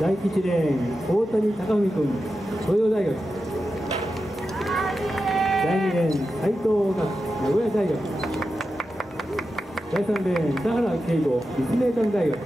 第1レーン大谷貴文君東洋大学。第2レーン斉藤学名古屋大学。第3レーン田原圭吾立命館大学。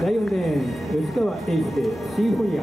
第4レーン吉川英介シーフォニア。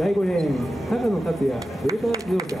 第5レーン高野達也トヨタ自動車。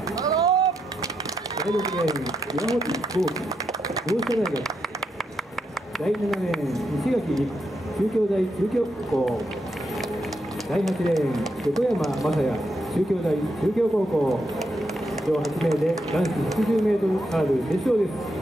第6レーン岩本剛樹同志社大学。第7レーン西垣陸中京大中京高校第8レーン横山雅也中京大中京高校上8名で男子 80m ハードル決勝です。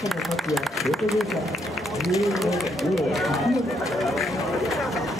高野達也トヨタ自動車15秒1秒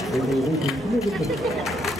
0.1秒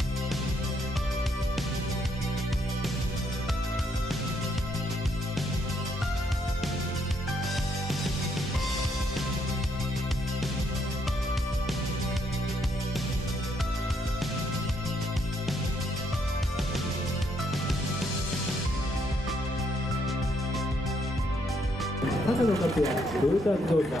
高野達也トヨタ自動車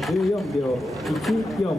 14秒14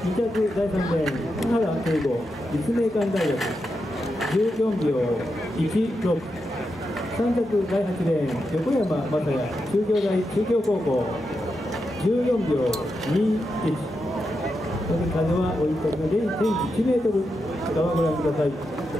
2着第3レーン田原圭吾立命館大学14秒16 3着第8レーン横山雅也中京大中京高校14秒21それ風は追い風0.1メートル側ご覧ください。